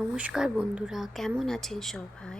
নমস্কার বন্ধুরা, কেমন আছেন সবাই?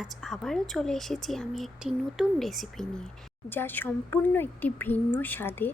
আজ আবারও চলে এসেছি আমি একটি নতুন রেসিপি নিয়ে, যা সম্পূর্ণ একটি ভিন্ন স্বাদে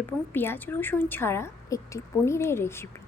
এবং পেঁয়াজ রসুন ছাড়া একটি পনিরের রেসিপি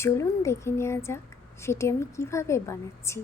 চলুন দেখে নেওয়া যাক, সেটি আমি কীভাবে বানাচ্ছি।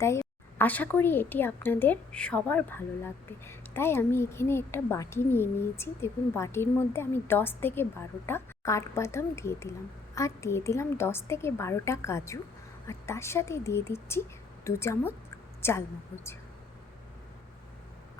তাই আশা করি এটি আপনাদের সবার ভালো লাগবে। তাই আমি এখানে একটা বাটি নিয়ে নিয়েছি। দেখুন, বাটির মধ্যে আমি দশ থেকে বারোটা কাঠবাদাম দিয়ে দিলাম। আর দিয়ে দিলাম দশ থেকে বারোটা কাজু। আর তার সাথে দিয়ে দিচ্ছি দু চামচ চালমগজ।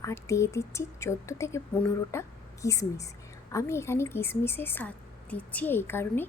আর দিয়ে দিচ্ছি চোদ্দ থেকে পনেরোটা কিশমিশ। আমি এখানে কিশমিশের স্বাদ দিচ্ছি এই কারণে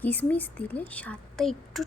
কিশমিশ দিলে স্বাদটা একটু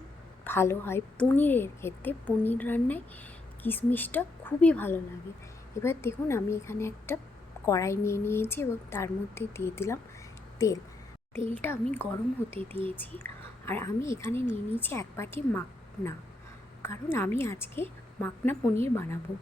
ভালো হয়। পনিরের ক্ষেত্রে পনির রান্নায় কিশমিশটা খুবই ভালো লাগে। এবার দেখুন আমি এখানে একটা কড়াই নিয়ে নিয়েছি এবং তার মধ্যে দিয়ে দিলাম তেল। তেলটা আমি গরম হতে দিয়েছি। আর আমি এখানে নিয়ে নিয়েছি এক বাটি মাখনা কারণ আমি আজকে মাখনা পনির বানাবো।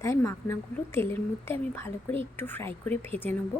তাই মাখনাগুলো তেলের মধ্যে আমি ভালো করে একটু ফ্রাই করে ভেজে নেব।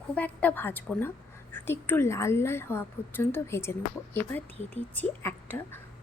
খুব একটা ভাজবো না, শুধু একটু লাল লাল হওয়া পর্যন্ত ভেজে নেব। এবার দিয়ে দিচ্ছি একটা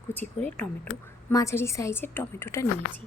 কুচি করে টমেটো। মাঝারি সাইজের টমেটোটা নিয়েছি।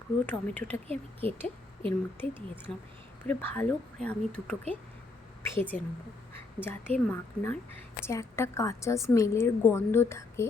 পুরো টমেটোটাকে আমি কেটে এর মধ্যে দিয়ে দিলাম। এবারে ভালো করে আমি দুটোকে ভেজে নেব। যাতে মাখনার যে একটা কাঁচা স্মেলের গন্ধ থাকে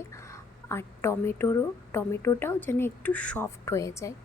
আর টমেটোরও, টমেটোটাও যেন একটু সফট হয়ে যায়।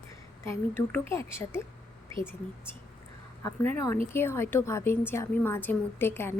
তাই আমি দুটোকে একসাথে ভেজে নিচ্ছি। আপনারা অনেকে হয়তো ভাবেন যে আমি মাঝে মধ্যে কেন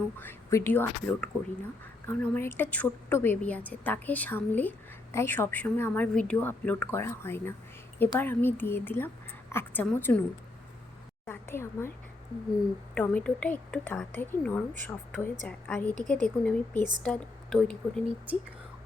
ভিডিও আপলোড করি না? কারণ আমার একটা ছোট্ট বেবি আছে, তাকে সামলে তাই সবসময় আমার ভিডিও আপলোড করা হয় না। এবার আমি দিয়ে দিলাম এক চামচ নুন। যাতে আমার টমেটোটা একটু তাড়াতাড়ি নরম সফট হয়ে যায়। আর এদিকে দেখুন আমি পেস্টটা তৈরি করে নিচ্ছি,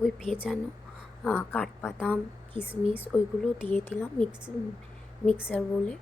ওই ভেজানো কাঠবাদাম, কিশমিশ ওইগুলো দিয়ে দিলাম মিক্স মিক্সার বলে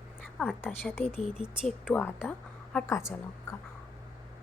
আর তার সাথে দিয়ে দিচ্ছি একটু আদা আর কাঁচা লঙ্কা।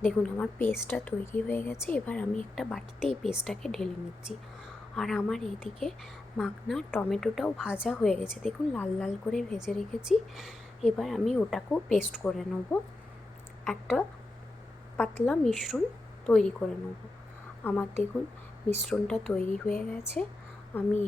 দেখুন আমার পেস্টটা তৈরি হয়ে গেছে, এবার আমি একটা বাটিতে এই পেস্টটাকে ঢেলে নিচ্ছি। আর আমার এদিকে মাখনা টমেটোটাও ভাজা হয়ে গেছে, দেখুন লাল লাল করে ভেজে রেখেছি। এবার আমি ওটাকেও পেস্ট করে নেব। একটা পাতলা মিশ্রণ তৈরি করে নেব। আমার দেখুন মিশ্রণটা তৈরি হয়ে গেছে। আমি,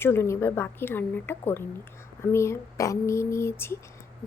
চলুন এবার বাকি রান্নাটা করে নিই। আমি প্যান নিয়ে নিয়েছি,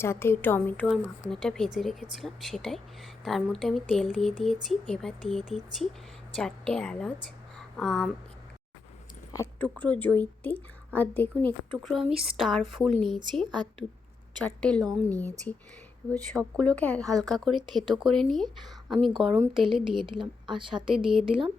যাতে টমেটো আর মাখনাটা ভেজে রেখেছিলাম সেটাই। তার মধ্যে আমি তেল দিয়ে দিয়েছি, এবার দিয়ে দিচ্ছি চারটে এলাচ এক টুকরো জৈত্রী আর দেখুন এক টুকরো আমি স্টার ফুল নিয়েছি, আর দু, চারটে লং নিয়েছি। এবার সবগুলোকে হালকা করে থেতো করে নিয়ে আমি গরম তেলে দিয়ে দিলাম, আর সাথে দিয়ে দিলাম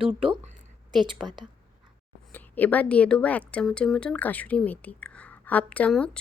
দুটো তেজপাতা। এবার দিয়ে দেবো এক চামচের মতন কাশুরি মেথি, হাফ চামচ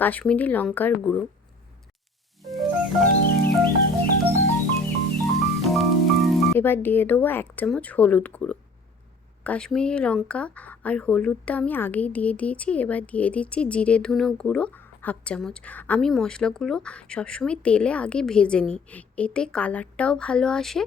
কাশ্মীরি লঙ্কার গুঁড়ো। এবার দিয়ে দেবো এক চামচ হলুদ গুঁড়ো। কাশ্মীরি লঙ্কা আর হলুদটা আমি আগেই দিয়ে দিয়েছি, এবার দিয়ে দিচ্ছি জিরে ধুনো গুঁড়ো, হাফ চামচ। আমি মশলাগুলো সবসময় তেলে আগে ভেজে নিই, এতে কালারটাও ভালো আসে,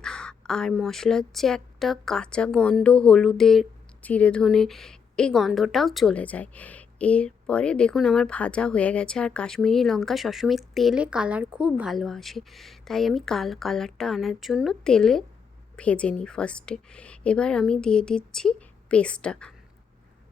আর মশলার যে একটা কাঁচা গন্ধ হলুদের জিরে ধনে এই গন্ধটাও চলে যায়। এরপরে দেখুন আমার ভাজা হয়ে গেছে আর কাশ্মীরি লঙ্কা সবসময় তেলে কালার খুব ভালো আসে। তাই আমি কাল, কালারটা আনার জন্য তেলে ভেজে নিই ফার্স্টে এবার আমি দিয়ে দিচ্ছি পেস্টটা।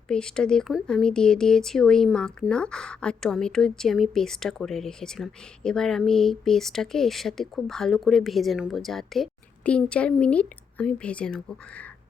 পেস্টটা দেখুন আমি দিয়ে দিয়েছি ওই মাখনা আর টমেটোর যে আমি পেস্টটা করে রেখেছিলাম। এবার আমি এই পেস্টটাকে এর সাথে খুব ভালো করে ভেজে নেব যাতে তিন, চার মিনিট আমি ভেজে নেব।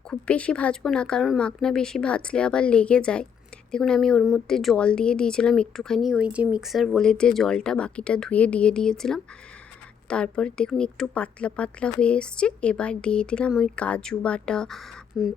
খুব বেশি ভাজবো না, কারণ মাখনা বেশি ভাজলে আবার লেগে যায়। দেখুন, আমি ওর মধ্যে জল দিয়ে দিয়েছিলাম একটুখানি, ওই যে মিক্সার বলে যে জলটা বাকিটা ধুয়ে দিয়ে দিয়েছিলাম। তারপর দেখুন, একটু পাতলা পাতলা হয়ে এসছে। এবার দিয়ে দিলাম ওই কাজু বাটা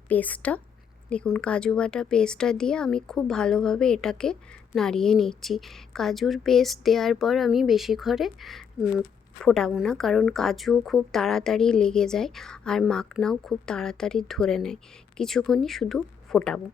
পেস্টটা। দেখুন, কাজু বাটা পেস্টটা দিয়ে আমি খুব ভালোভাবে এটাকে নাড়িয়ে নিচ্ছি। কাজুর পেস্ট দেওয়ার পর আমি বেশি করে ফোটাবো না, কারণ কাজু খুব তাড়াতাড়ি লেগে যায় আর মাখনাও খুব তাড়াতাড়ি ধরে নেয়। কিছুক্ষণই শুধু ফোটাবো।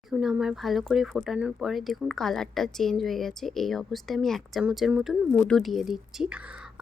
দেখুন, আমার ভালো করে ফোটানোর পরে দেখুন, কালারটা চেঞ্জ হয়ে গেছে। এই অবস্থায় আমি এক চামচের মতন মধু দিয়ে দিচ্ছি।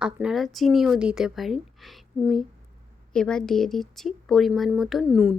আপনারা চিনিও দিতে পারেন। এবার দিয়ে দিচ্ছি পরিমাণ মতো নুন।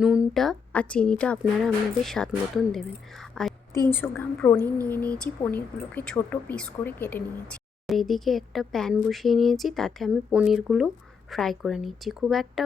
নুনটা আর চিনিটা আপনারা আপনাদের স্বাদ মতন দেবেন। আর তিনশো গ্রাম পনির নিয়ে নিয়েছি। পনিরগুলোকে ছোট পিস করে কেটে নিয়েছি। আর এদিকে একটা প্যান বসিয়ে নিয়েছি, তাতে আমি পনিরগুলো ফ্রাই করে নিচ্ছি। খুব একটা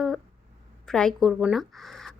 ফ্রাই করব না,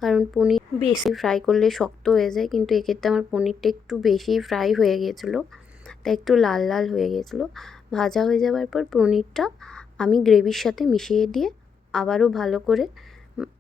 কারণ পনির বেশি ফ্রাই করলে শক্ত হয়ে যায়, কিন্তু এক্ষেত্রে আমার পনিরটা একটু বেশি ফ্রাই হয়ে গিয়েছিল তাই একটু লাল লাল হয়ে গিয়েছিল ভাজা হয়ে যাওয়ার পর পনিরটা আমি গ্রেভির সাথে মিশিয়ে দিয়ে আবারও ভালো করে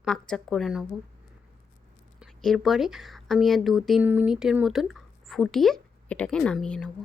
মাকচাক করে নেব। এরপরে আমি আর দু তিন মিনিটের মতন ফুটিয়ে এটাকে নামিয়ে নেব।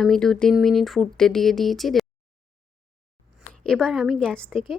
আমি দু তিন মিনিট ফুটতে দিয়ে দিয়েছি এবার আমি গ্যাস থেকে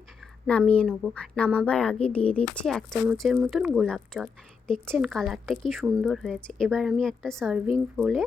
নামিয়ে নেব। নামাবার আগে দিয়ে দিচ্ছি এক চামচের মতন গোলাপ জল। দেখছেন কালারটা কি সুন্দর হয়েছে। এবার আমি একটা সার্ভিং বলে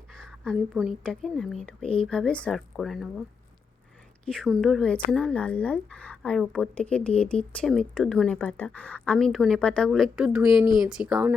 আমি পনিরটাকে নামিয়ে দেবো। এইভাবে সার্ভ করে নেব। কি সুন্দর হয়েছে না লাল লাল? আর ওপর থেকে দিয়ে দিচ্ছি আমি একটু ধনে পাতা আমি ধনে পাতাগুলো একটু ধুয়ে নিয়েছি, কারণ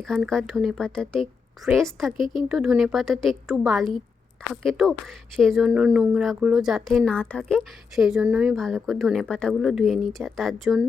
এখানকার ধনে পাতাতে ফ্রেশ থাকে কিন্তু ধনে পাতাতে একটু বালি থাকে তো সেই জন্য নোংরাগুলো যাতে না থাকে সেই জন্য আমি ভালো করে ধনে পাতাগুলো ধুয়ে আর তার জন্য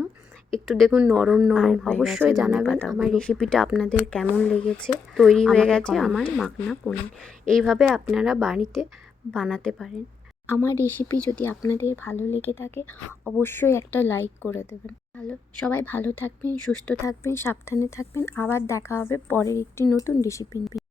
একটু দেখুন নরম নরম অবশ্যই জানাবেন আমার রেসিপিটা আপনাদের কেমন লেগেছে। তৈরি হয়ে গেছে আমার মাখনা পনির। এইভাবে আপনারা বাড়িতে বানাতে পারেন। আমার রেসিপি যদি আপনাদের ভালো লেগে থাকে, অবশ্যই একটা লাইক করে দেবেন। ভালো সবাই ভালো থাকবেন, সুস্থ থাকবেন, সাবধানে থাকবেন। আবার দেখা হবে পরের একটি নতুন রেসিপি